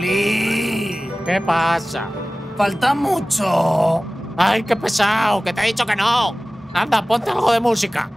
¿Qué pasa? Falta mucho. ¡Ay, qué pesado! ¡Que te he dicho que no! Anda, ponte algo de música.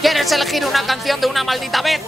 ¿Quieres elegir una canción de una maldita vez?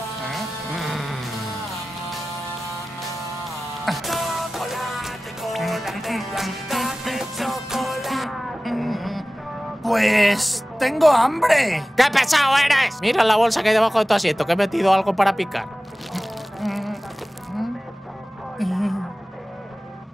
Pues tengo hambre. ¡Qué pesado eres! Mira la bolsa que hay debajo de tu asiento, que he metido algo para picar.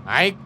¡Ay!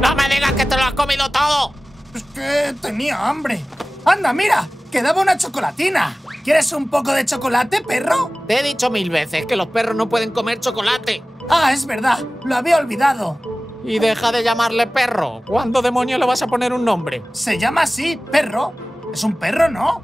¡No me digas que te lo has comido todo! Es que tenía hambre. Anda, mira, quedaba una chocolatina. ¿Quieres un poco de chocolate, perro? Te he dicho mil veces que los perros no pueden comer chocolate. Ah, es verdad, lo había olvidado. Y deja de llamarle perro. ¿Cuándo demonio le vas a poner un nombre? Se llama así, perro. Es un perro, ¿no?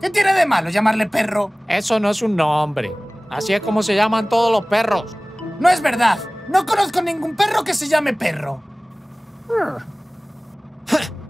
¿Qué tiene de malo llamarle perro? Eso no es un nombre. Así es como se llaman todos los perros. No es verdad. No conozco ningún perro que se llame perro.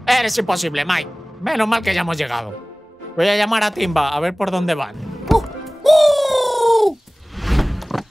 Eres imposible, Mike. Menos mal que ya hemos llegado. Voy a llamar a Timba a ver por dónde van. ¡Uh! ¡Uh!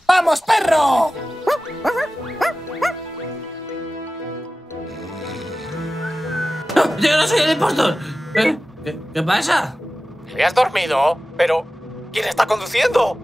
¡Vamos, perro! ¡Yo no soy el impostor! ¿Eh? ¿Qué, qué pasa? ¿Habías dormido? Pero... ¿Quién está conduciendo?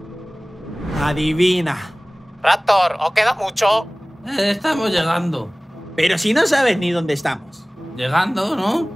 Adivina. Raptor, ¿o queda mucho? Eh, estamos llegando. Pero si no sabes ni dónde estamos. Llegando, ¿no?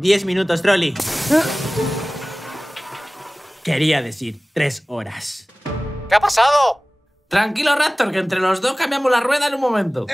Diez minutos, Trolli. Quería decir tres horas. ¿Qué ha pasado? Tranquilo, Raptor, que entre los dos cambiamos la rueda en un momento.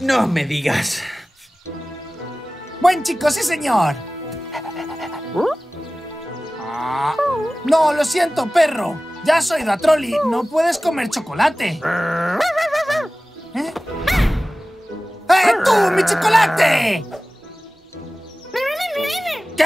No me digas. Buen chico, sí, señor. No, lo siento, perro. Ya has oído a Trolli. No puedes comer chocolate. ¿Eh? ¡Eh, tú, mi chocolate! ¿Qué?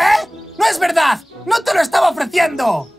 ¡No es verdad! ¡No te lo estaba ofreciendo!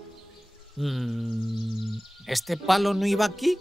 Mm, ¿Este palo no iba aquí?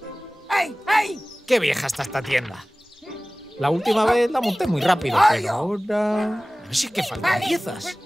¡Ay, ay! ¡Qué vieja está esta tienda! La última vez la monté muy rápido, pero ahora... A ver si es que faltan piezas.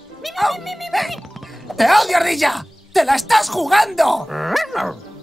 ¡Te odio, ardilla! ¡Te la estás jugando!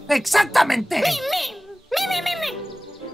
¡Exactamente!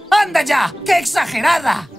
¡Anda ya! ¡Qué exagerada!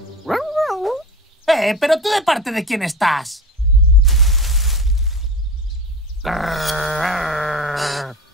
Eh, pero tú de parte de quién estás.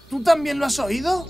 ¿Tú también lo has oído?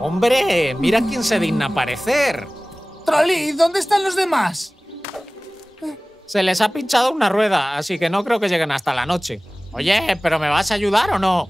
¡Hombre! ¡Mira quién se digna aparecer! Trolli, ¿dónde están los demás? Se les ha pinchado una rueda, así que no creo que lleguen hasta la noche. Oye, ¿pero me vas a ayudar o no?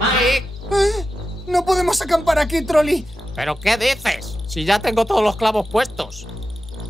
Mike, Eh, No podemos acampar aquí, Trolli. ¿pero qué dices? Si ya tengo todos los clavos puestos.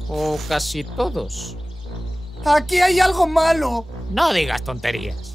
O casi todos. Aquí hay algo malo. No digas tonterías.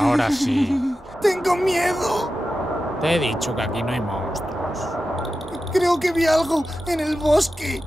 Ahora sí. Tengo miedo. Te he dicho que aquí no hay monstruos. Creo que vi algo en el bosque.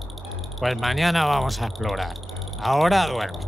Pues mañana vamos a explorar. Ahora duerme.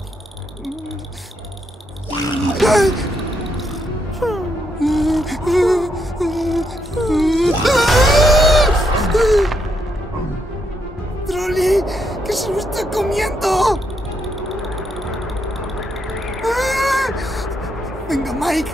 Venga, Mike,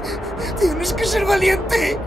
tienes que ser valiente.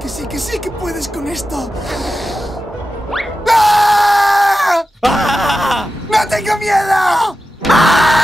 Que sí, que sí, que puedes con esto. ¡Ah! ¡No tengo miedo! ¡Ah!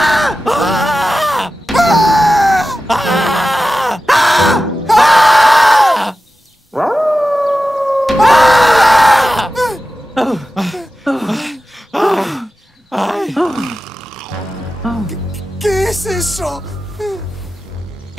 ¿Qué es eso?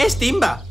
Es Timba.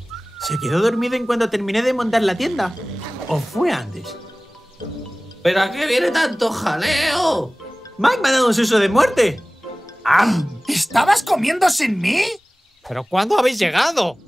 ¿Se quedó dormido en cuando terminé de montar la tienda? ¿O fue antes? ¿Pero a qué viene tanto jaleo? Mike me ha dado un suso de muerte. ¿Estabas comiendo sin mí? ¿Pero cuándo habéis llegado?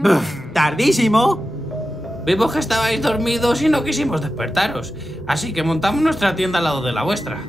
Buf, tardísimo. Vimos que estabais dormidos y no quisimos despertaros. Así que montamos nuestra tienda al lado de la vuestra.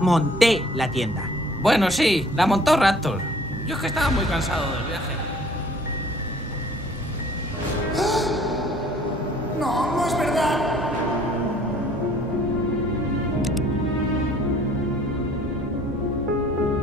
Monté la tienda. Bueno, sí, la montó Raptor. Yo es que estaba muy cansado del viaje. No, no es verdad.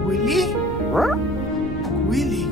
¿Willy? ¿Willy?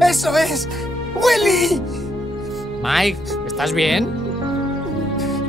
¡Eso es! ¡Willy! Mike, ¿estás bien?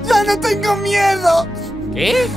¡Ya no tengo miedo! ¿Qué?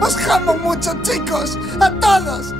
¡Os amo mucho, chicos! ¡A todos!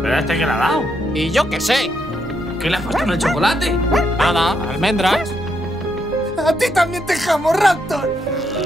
¿Pero este que le ha dado? Y yo qué sé. ¿Qué le has puesto en el chocolate? Nada, almendras. ¡A ti también te amo, Raptor!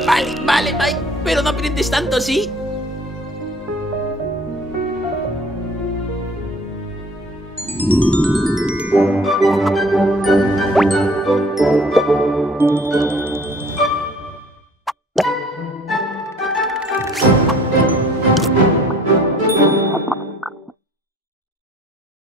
Vale, vale, Mike. Pero no aprendes tanto, ¿sí?